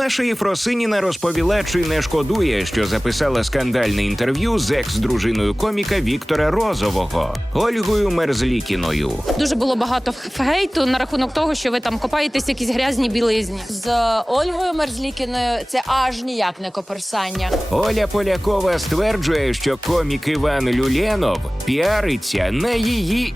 Маша Єфросиніна розповіла, чи не шкодує, що записала скандальне інтерв'ю з екс-дружиною коміка Віктора Розового Ольгою Мерзлікіною. Дуже було багато хейту на рахунок того, що ви там копаєтесь якісь грязні білизні. З Ольгою Мерзлікіною це аж ніяк не коперсання. Оля Полякова стверджує, що комік Іван Люленов піариться на її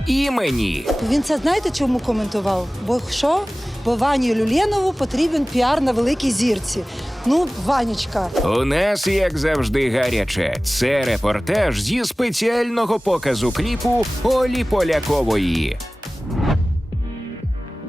імені. Він це знаєте чому коментував? Бо що? Бо Вані Люленову потрібен піар на великій зірці. Ну, Ванечка, У нас, як завжди, гаряче. Це репортаж зі спеціального показу кліпу Олі Полякової.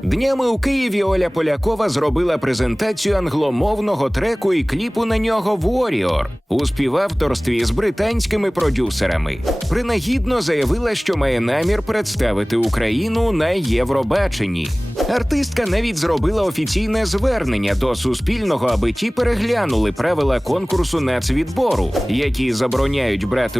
Днями у Києві Оля Полякова зробила презентацію англомовного треку і кліпу на нього Warrior у співавторстві з британськими продюсерами. Принагідно заявила, що має намір представити Україну на Євробаченні. Артистка навіть зробила офіційне звернення до Суспільного, аби ті переглянули правила конкурсу нацвідбору, які забороняють брати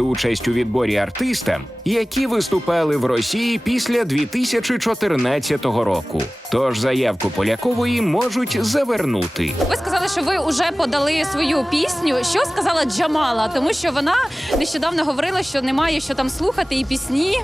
участь у відборі артистам, які виступали в Росії після 2014 року. Тож заявку Полякової можуть завернути. Ви сказали, що ви вже подали свою пісню. Що сказала Джамала? Тому що вона нещодавно говорила, що немає що там слухати і пісні.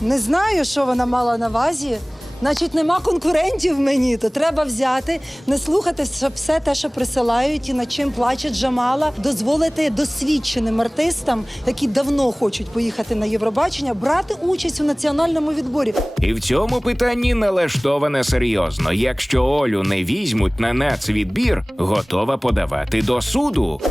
не знаю, що вона мала на увазі. Значить, нема конкурентів мені, то треба взяти, не слухати все те, що присилають, і над чим плаче Джамала, дозволити досвідченим артистам, які давно хочуть поїхати на Євробачення, брати участь у національному відборі. І в цьому питанні налаштована серйозно. Якщо Олю не візьмуть на нацвідбір, готова подавати до суду.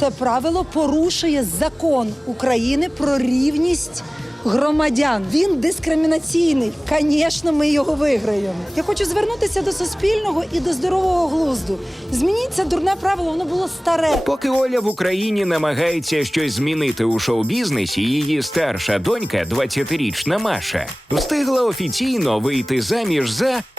Це правило порушує закон України про рівність громадян. Він дискримінаційний. Звісно, ми його виграємо. Я хочу звернутися до суспільного і до здорового глузду. Змініть це дурне правило, воно було старе. Поки Оля в Україні намагається щось змінити у шоу-бізнесі, її старша донька, 20-річна Маша, встигла офіційно вийти заміж за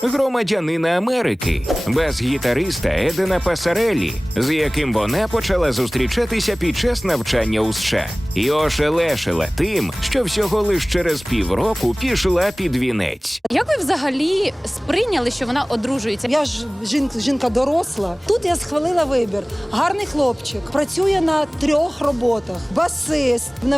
громадянина Америки, бас-гітариста Едена Пасарелі, з яким вона почала зустрічатися під час навчання у США, і ошелешила тим, що всього лиш через півроку пішла під вінець. Як ви взагалі сприйняли, що вона одружується? Я ж жінка, жінка доросла. Тут я схвалила вибір. Гарний хлопчик працює на трьох роботах. Басист на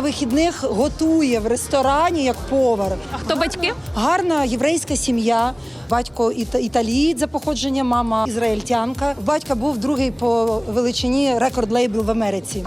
вихідних готує в ресторані як повар. А хто батьки? Гарна єврейська сім'я. Батько іта- італієць за походженням, мама ізраїльтянка. Батька був другий по величині рекорд лейбл в Америці.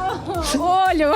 Олю,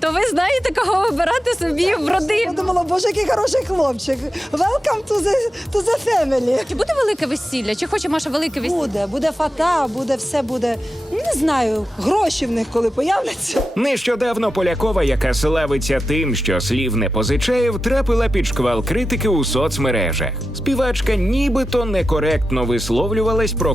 то ви знаєте, кого вибирати собі в Я родину? думала, боже, який хороший хлопчик. Welcome to the, to the family. Чи буде велике весілля? Чи хоче Маша велике весілля? Буде, буде фата, буде все буде. Не знаю, гроші в них коли появляться. Нещодавно Полякова, яка славиться тим, що слів не позичає, втрапила під шквал критики у соцмережах. Співачка нібито некоректно висловлювалась про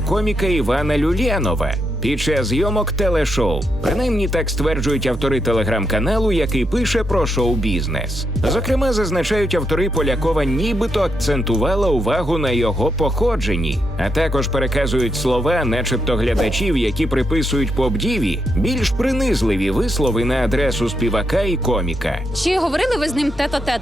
коміка Івана Люлєнова. Під час зйомок телешоу, принаймні так стверджують автори телеграм-каналу, який пише про шоу-бізнес. Зокрема, зазначають автори Полякова, нібито акцентувала увагу на його походженні, а також переказують слова, начебто глядачів, які приписують поп-діві, більш принизливі вислови на адресу співака і коміка. Чи говорили ви з ним тет-а-тет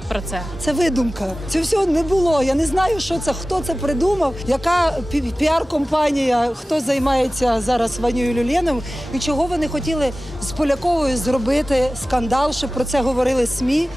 про це? Це видумка. Це всього не було. Я не знаю, що це, хто це придумав, яка пі- піар-компанія, хто займається зараз Ванією Люленом і чого вони хотіли з Поляковою зробити скандал, щоб про це говорили СМІ.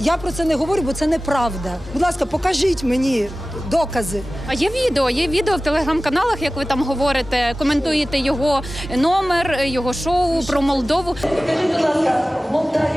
Я про це не говорю, бо це неправда. Будь ласка, покажіть мені докази. А є відео, є відео в телеграм-каналах, як ви там говорите, коментуєте його номер, його шоу про Молдову. Скажіть, будь ласка, Молдавію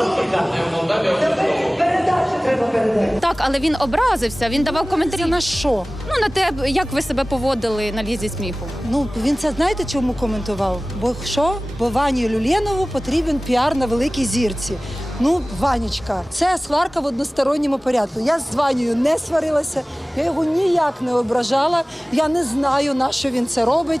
Передачу. Так, але він образився. Він давав коментарі. Це на що? Ну на те, як ви себе поводили на лізі сміху. Ну він це знаєте чому коментував? Бо що? Бо Вані Люленову потрібен піар на великій зірці. Ну, Ванечка, це сварка в односторонньому порядку. Я з Ванією не сварилася, я його ніяк не ображала. Я не знаю, на що він це робить.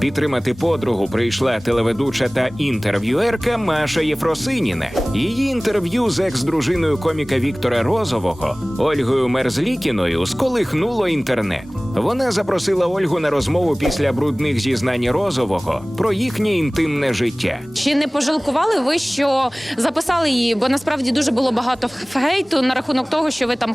Підтримати подругу прийшла телеведуча та інтерв'юерка Маша Єфросиніна. Її інтерв'ю з екс-дружиною коміка Віктора Розового Ольгою Мерзлікіною сколихнуло інтернет. Вона запросила Ольгу на розмову після брудних зізнань Розового про їхнє інтимне життя. Чи не пожалкували ви, що записали її? Бо насправді дуже було багато хейту на рахунок того, що ви там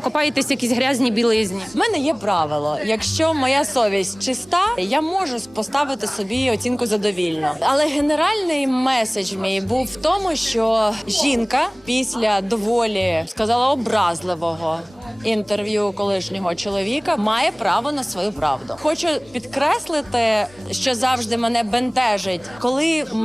копаєтесь в якісь грязні білизні. В мене є правило. Якщо моя совість чиста, я можу поставити собі оцінку задовільно. Але генеральний меседж мій був в тому, що жінка після доволі сказала образливого. Інтерв'ю колишнього чоловіка має право на свою правду. Хочу підкреслити, що завжди мене бентежить, коли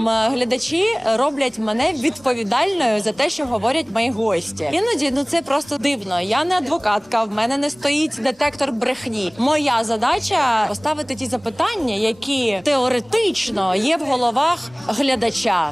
глядачі роблять мене відповідальною за те, що говорять мої гості. Іноді ну це просто дивно. Я не адвокатка, в мене не стоїть детектор брехні. Моя задача поставити ті запитання, які теоретично є в головах глядача.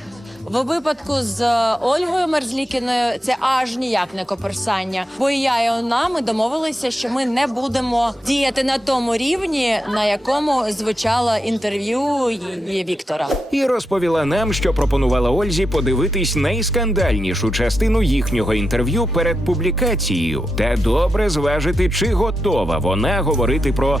В випадку з е, Ольгою Мерзлікіною це аж ніяк не коперсання. Бо і я і вона ми домовилися, що ми не будемо діяти на тому рівні, на якому звучало інтерв'ю її Віктора. І розповіла нам, що пропонувала Ользі подивитись найскандальнішу частину їхнього інтерв'ю перед публікацією та добре зважити, чи готова вона говорити про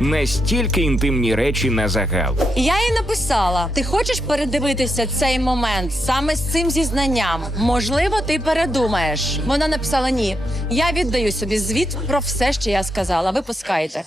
настільки інтимні речі на загал. Я їй написала: ти хочеш передивитися цей момент саме з цим зізнанням? Можливо, ти передумаєш. Вона написала: ні. Я віддаю собі звіт про все, що я сказала. Випускайте.